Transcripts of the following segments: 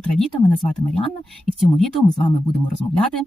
Альтравіта. Мене звати Маріанна, і в цьому відео ми з вами будемо розмовляти.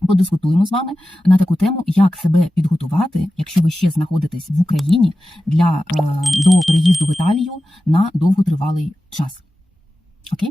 Подискутуємо з вами на таку тему, як себе підготувати, якщо ви ще знаходитесь в Україні для е, до переїзду в Італію на довготривалий час. Окей,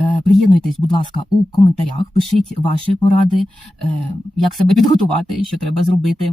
Е, приєднуйтесь, будь ласка, у коментарях, пишіть ваші поради, е, як себе підготувати, що треба зробити.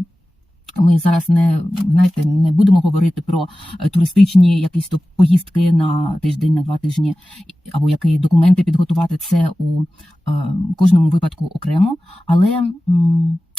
Ми зараз не знаєте, не будемо говорити про е, туристичні якісь то поїздки на тиждень, на два тижні, або які документи підготувати. Це у е, кожному випадку окремо. Але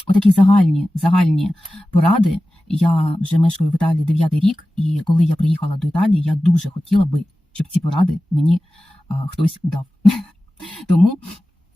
отакі загальні, загальні поради. Я вже мешкаю в Італії дев'ятий рік, і коли я приїхала до Італії, я дуже хотіла би, щоб ці поради мені е, хтось дав. Тому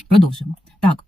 продовжимо. Так,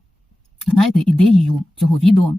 знаєте, ідеєю цього відео.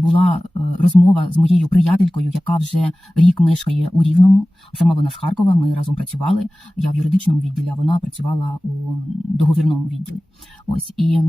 Була е, розмова з моєю приятелькою, яка вже рік мешкає у Рівному. Сама вона з Харкова. Ми разом працювали. Я в юридичному відділі, а вона працювала у договірному відділі. Ось і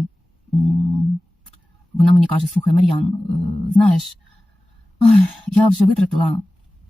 вона мені каже: слухай, Мар'ян, е, знаєш, я вже витратила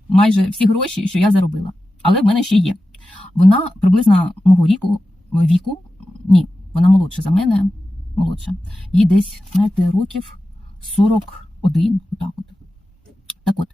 майже всі гроші, що я заробила, але в мене ще є. Вона приблизно мого віку, віку, ні, вона молодша за мене, молодша. Їй десь, знаєте, років 41, отак от. Так от,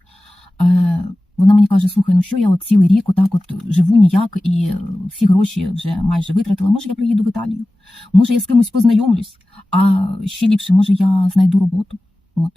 е, вона мені каже: слухай, ну що я от цілий рік отак от живу ніяк і е, всі гроші вже майже витратила. Може, я приїду в Італію, може, я з кимось познайомлюсь, а ще ліпше, може, я знайду роботу. От.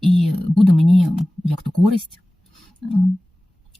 І буде мені як то користь. Е,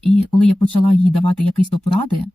І коли я почала їй давати якісь то поради,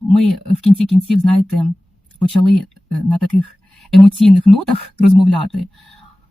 ми в кінці кінців, знаєте, почали е, на таких емоційних нотах розмовляти.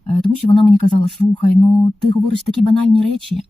Е, Тому що вона мені казала: слухай, ну ти говориш такі банальні речі.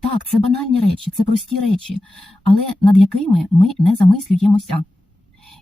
Так, це банальні речі, це прості речі, але над якими ми не замислюємося.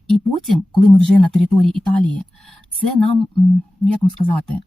І потім, коли ми вже на території Італії, це нам, ну як вам сказати,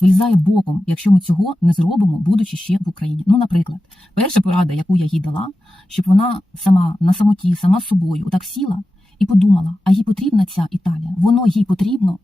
вилізає боком, якщо ми цього не зробимо, будучи ще в Україні. Ну, наприклад, перша порада, яку я їй дала, щоб вона сама на самоті, сама з собою, отак сіла і подумала, а їй потрібна ця Італія, воно їй потрібно.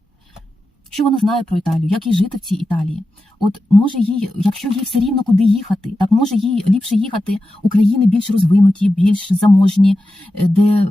Що вона знає про Італію, як їй жити в цій Італії? От може їй, якщо їй все рівно куди їхати, так може їй ліпше їхати у країни більш розвинуті, більш заможні, е, де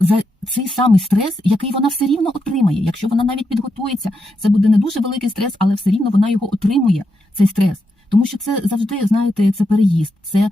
за цей самий стрес, який вона все рівно отримає. Якщо вона навіть підготується, це буде не дуже великий стрес, але все рівно вона його отримує, цей стрес. Тому що це завжди, знаєте, це переїзд, це е,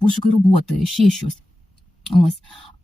пошуки роботи, ще щось. Ось.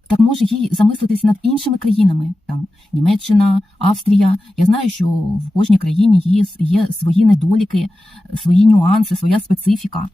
Так може їй замислитись над іншими країнами, там Німеччина, Австрія. Я знаю, що в кожній країні є, є свої недоліки, свої нюанси, своя специфіка.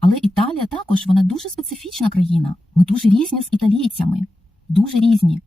Але Італія також вона дуже специфічна країна. Ми дуже різні з італійцями, дуже різні.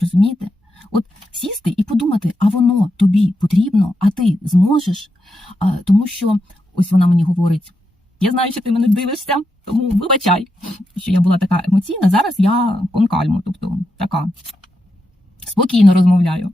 Розумієте? От сісти і подумати, а воно тобі потрібно, а ти зможеш. А, тому що ось вона мені говорить: я знаю, що ти мене дивишся, тому вибачай, що я була така емоційна. Зараз я конкальму, тобто така спокійно розмовляю.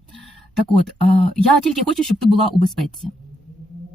Так от, е, я тільки хочу, щоб ти була у безпеці.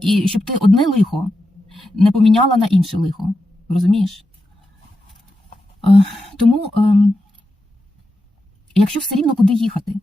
І щоб ти одне лихо не поміняла на інше лихо. Розумієш? Е, Тому, е, якщо все рівно куди їхати,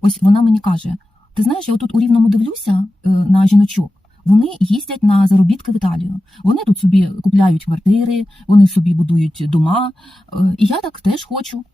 ось вона мені каже: ти знаєш, я отут у рівному дивлюся е, на жіночок. Вони їздять на заробітки в Італію. Вони тут собі купляють квартири, вони собі будують дома. Е, І я так теж хочу.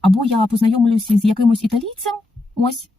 Або я познайомлюся з якимось італійцем, ось,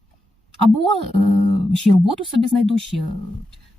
або е, ще роботу собі знайду ще.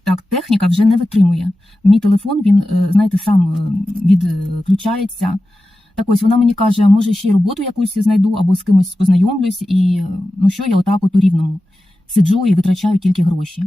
Так, техніка вже не витримує. Мій телефон, він, е, знаєте, сам е, відключається. Так ось вона мені каже, може ще роботу якусь знайду, або з кимось познайомлюсь, і е, ну що я отак от у рівному сиджу і витрачаю тільки гроші.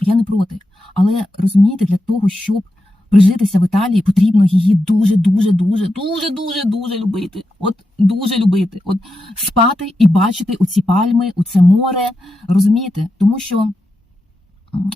Я не проти. Але розумієте, для того, щоб прижитися в Італії, потрібно її дуже, дуже, дуже, дуже, дуже, дуже любити. От дуже любити. От спати і бачити оці пальми, оце море. Розумієте? Тому що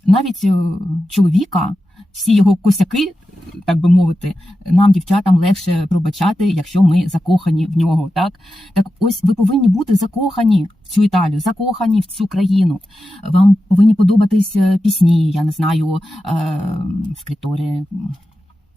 навіть е, чоловіка, всі його косяки, так би мовити, нам, дівчатам, легше пробачати, якщо ми закохані в нього. Так, так ось ви повинні бути закохані в цю Італію, закохані в цю країну. Вам повинні подобатись е, пісні, я не знаю, е, скритори.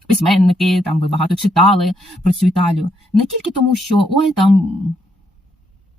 Письменники, там ви багато читали про цю Італію. Не тільки тому, що ой, там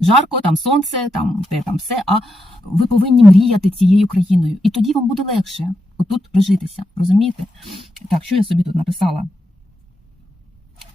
жарко, там сонце, там те там все. А ви повинні мріяти цією країною. І тоді вам буде легше отут прижитися. Розумієте? Так, що я собі тут написала?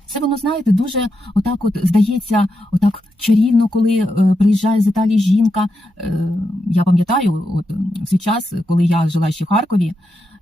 Це воно, знаєте, дуже отак от здається, отак чарівно, коли е, приїжджає з Італії жінка. Е, я пам'ятаю, от в свій час, коли я жила ще в Харкові,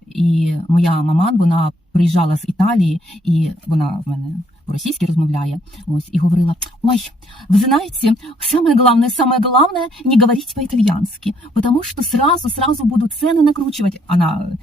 і моя маман, вона приїжджала з Італії, і вона в мене по-російськи розмовляє. Ось і говорила: Ой, ви знаєте, самое главное, самое главное не говорить по-итальянски, потому что сразу, сразу будуть ціни накручувати. Вона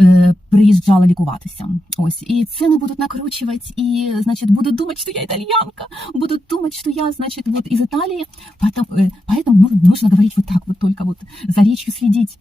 е, приїжджала лікуватися. Ось і ціни будуть накручувати, і значить будуть думати, що я італьянка, будуть думати, що я, значить, вот из Италии, поэтому, э, поэтому ну, нужно говорить вот так, вот только вот за річчю слідіть.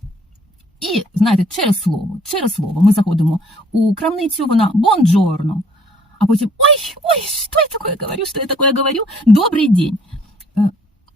І знаєте, через слово, через слово ми заходимо у крамницю, вона бонджорно. А потім ой, ой, що я таке говорю, що я таке говорю? Добрий день.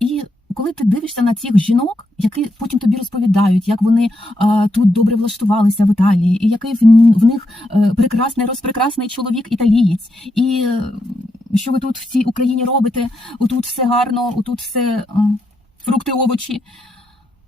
І коли ти дивишся на цих жінок, які потім тобі розповідають, як вони а, тут добре влаштувалися в Італії, і який в, в них е, прекрасний розпрекрасний чоловік італієць, і е, що ви тут в цій Україні робите? Отут все гарно, отут все м, фрукти, овочі.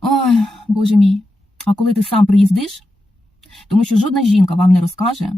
Ой, Боже мій. А коли ти сам приїздиш, тому що жодна жінка вам не розкаже,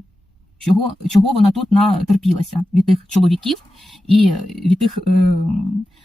чого, чого вона тут натерпілася від тих чоловіків і від тих е,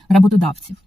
роботодавців.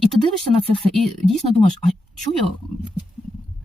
І ти дивишся на це все, і дійсно думаєш, а що я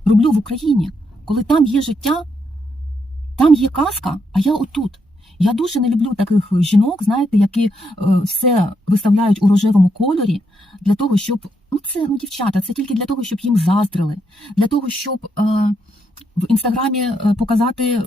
роблю в Україні, коли там є життя, там є казка, а я отут. Я дуже не люблю таких жінок, знаєте, які е, все виставляють у рожевому кольорі для того, щоб ну це ну дівчата, це тільки для того, щоб їм заздрили, для того, щоб е, в інстаграмі е, показати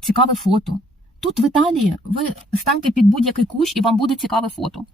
цікаве фото. Тут в Італії ви станьте під будь-який кущ і вам буде цікаве фото.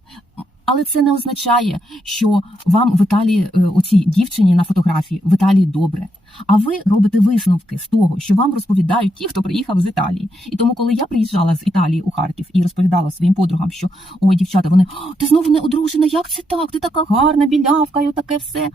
Але це не означає, що вам в Італії е, оцій дівчині на фотографії в Італії добре. А ви робите висновки з того, що вам розповідають ті, хто приїхав з Італії. І тому, коли я приїжджала з Італії у Харків і розповідала своїм подругам, що ой, дівчата, вони ти знову не одружена, як це так? Ти така гарна, білявка, і таке все.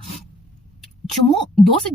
Чому досить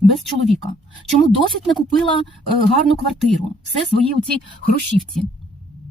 без чоловіка? Чому досить не купила е, гарну квартиру? Все свої оці хрущівці.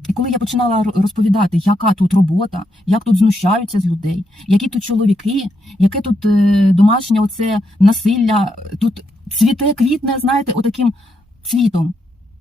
І коли я починала розповідати, яка тут робота, як тут знущаються з людей, які тут чоловіки, яке тут е, домашнє оце насилля, тут цвіте, квітне, знаєте, отаким цвітом.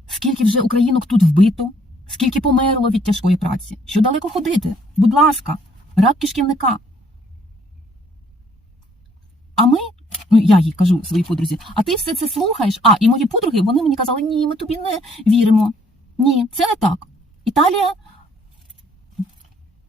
Скільки вже українок тут вбито, скільки померло від тяжкої праці. Що далеко ходити? Будь ласка, рак кишківника. А ми, ну я їй кажу своїй подрузі, а ти все це слухаєш? А, і мої подруги, вони мені казали, ні, ми тобі не віримо. Ні, це не так. Італія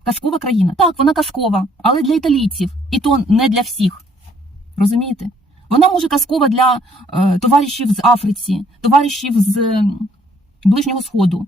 казкова країна. Так, вона казкова, але для італійців. І то не для всіх. Розумієте? Вона може казкова для е, товаришів з Африці, товаришів з м, Ближнього Сходу.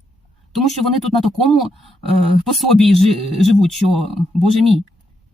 Тому що вони тут на такому е, пособі жи- живуть, що, боже мій,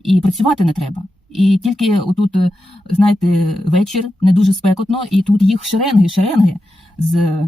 і працювати не треба. І тільки отут, е, знаєте, вечір не дуже спекотно, і тут їх шеренги, шеренги з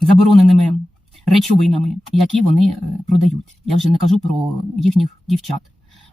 забороненими речовинами, які вони е, продають. Я вже не кажу про їхніх дівчат,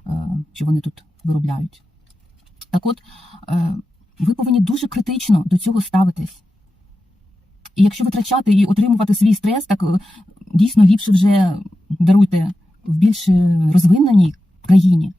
е, що вони тут виробляють. Так от, ви повинні дуже критично до цього ставитись. І якщо витрачати і отримувати свій стрес, так дійсно ліпше вже даруйте в більш розвиненій країні.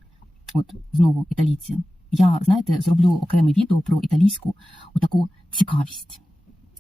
От знову італійці. Я, знаєте, зроблю окреме відео про італійську отаку цікавість.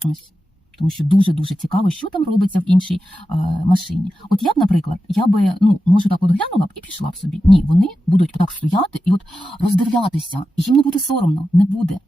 Ось. Тому що дуже-дуже цікаво, що там робиться в іншій е, машині. От я б, наприклад, я би, ну, може, так от глянула б і пішла б собі. Ні, вони будуть отак стояти і от роздивлятися. Їм не буде соромно, не буде.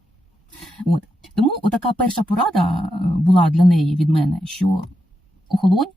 От. Тому отака перша порада е, була для неї від мене, що охолонь,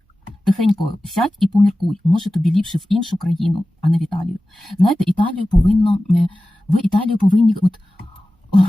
тихенько сядь і поміркуй. Може тобі ліпше в іншу країну, а не в Італію. Знаєте, Італію повинно, е, ви Італію повинні от.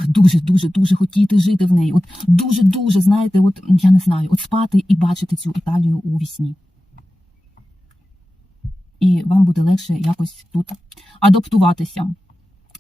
Дуже, дуже, дуже хотіти жити в неї. От дуже, дуже, знаєте, от я не знаю, от спати і бачити цю Італію у вісні. І вам буде легше якось тут адаптуватися.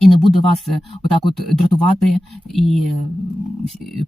І не буде вас е, отак от дратувати і е,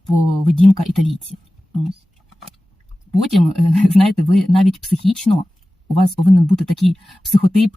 поведінка італійців. Ось. Потім, е, знаєте, ви навіть психічно, у вас повинен бути такий психотип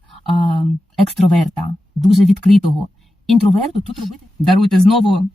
екстроверта, дуже відкритого. Інтроверту тут робити. Даруйте знову.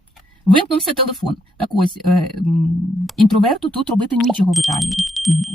Вимкнувся телефон. Так ось е, інтроверту тут робити нічого в Італії.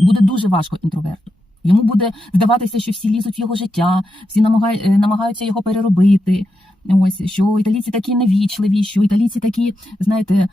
Буде дуже важко інтроверту. Йому буде здаватися, що всі лізуть в його життя, всі е, намагаються його переробити. Ось що італійці такі невічливі, що італійці такі, знаєте, е,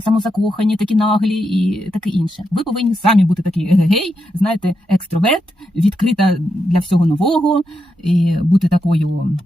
самозакохані, такі наглі і таке інше. Ви повинні самі бути такі гей, знаєте, екстроверт, відкрита для всього нового, і бути такою.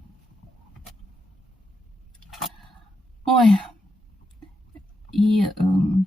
Ой. І ем,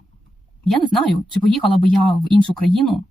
я не знаю, чи поїхала би я в іншу країну.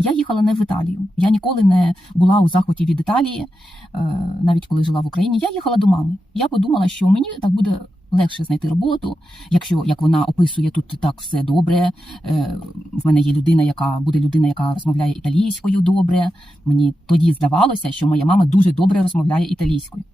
Я їхала не в Італію. Я ніколи не була у захваті від Італії, е, навіть коли жила в Україні. Я їхала до мами. Я подумала, що мені так буде легше знайти роботу, якщо як вона описує тут так все добре. Е, В мене є людина, яка буде людина, яка розмовляє італійською добре. Мені тоді здавалося, що моя мама дуже добре розмовляє італійською.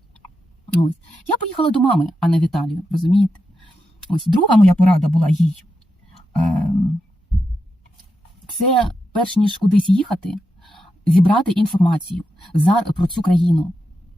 Ось я поїхала до мами, а не в Італію. Розумієте? Ось друга моя порада була їй. Ем, Це перш ніж кудись їхати, зібрати інформацію за про цю країну,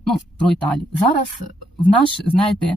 ну про Італію. Зараз в наш, знаєте, е,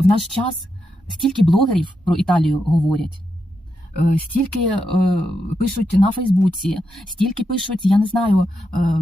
в наш час стільки блогерів про Італію говорять. е, Стільки е, пишуть на Фейсбуці, стільки пишуть, я не знаю, е,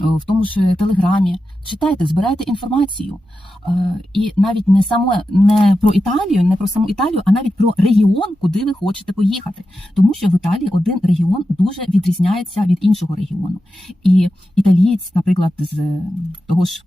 в тому ж телеграмі. Читайте, збирайте інформацію. Е, І навіть не саме не про Італію, не про саму Італію, а навіть про регіон, куди ви хочете поїхати. Тому що в Італії один регіон дуже відрізняється від іншого регіону. І італієць, наприклад, з того ж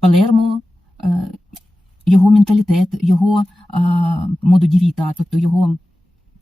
Палермо, е, його менталітет, його е, моду дівіта, тобто його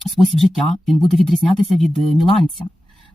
спосіб життя, він буде відрізнятися від е, міланця.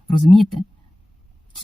Розумієте?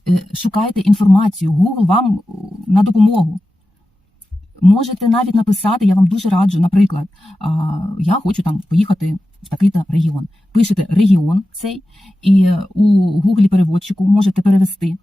Е, Шукайте інформацію, Google вам е, на допомогу. Можете навіть написати, я вам дуже раджу, наприклад, я хочу там поїхати в такий-то регіон. Пишете регіон цей, і у Гуглі переводчику можете перевести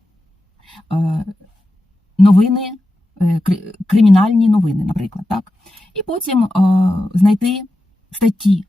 е, новини, е, кримінальні новини, наприклад, так? І потім е, знайти статті,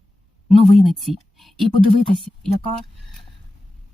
новини ці, і подивитись, яка.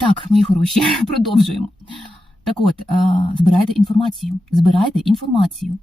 Так, мої хороші, продовжуємо. Так от, е, збирайте інформацію, збирайте інформацію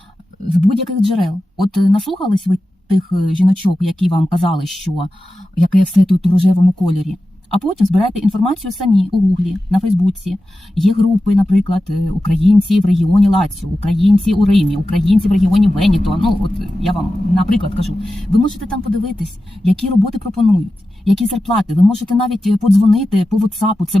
з будь-яких джерел. От е, наслухались ви тих е, жіночок, які вам казали, що яке все тут у рожевому кольорі. А потім збирайте інформацію самі у Гуглі, на Фейсбуці. Є групи, наприклад, українці в регіоні Лаціо, українці у Римі, українці в регіоні Веніто. Ну от я вам наприклад кажу. Ви можете там подивитись, які роботи пропонують, які зарплати. Ви можете навіть е, подзвонити по WhatsApp, це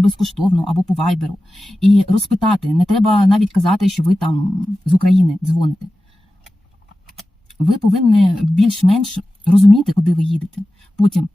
безкоштовно, або по Viber, і розпитати. Не треба навіть казати, що ви там з України дзвоните ви повинні більш-менш розуміти, куди ви їдете. Потім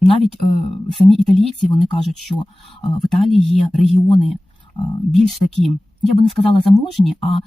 навіть е, самі італійці вони кажуть, що е, в Італії є регіони е, більш такі, я би не сказала заможні, а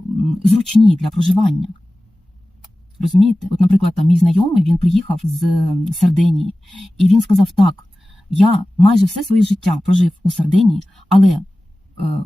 м, зручні для проживання. Розумієте? От, наприклад, там мій знайомий він приїхав з м, Сардинії, і він сказав: так, я майже все своє життя прожив у Сардинії, але е,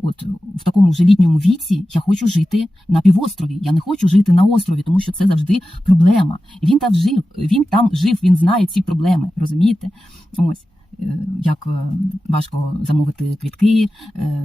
от в такому вже літньому віці я хочу жити на півострові. Я не хочу жити на острові, тому що це завжди проблема. Він там жив, він там жив, він знає ці проблеми. Розумієте? Ось. е, Як е, важко замовити квітки.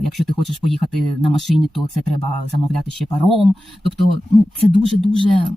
Якщо ти хочеш поїхати на машині, то це треба замовляти ще паром. Тобто, ну це дуже дуже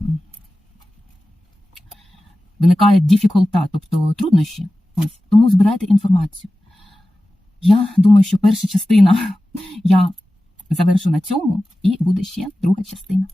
виникає діфіколта, тобто труднощі. Ось тому збирайте інформацію. Я думаю, що перша частина я завершу на цьому, і буде ще друга частина.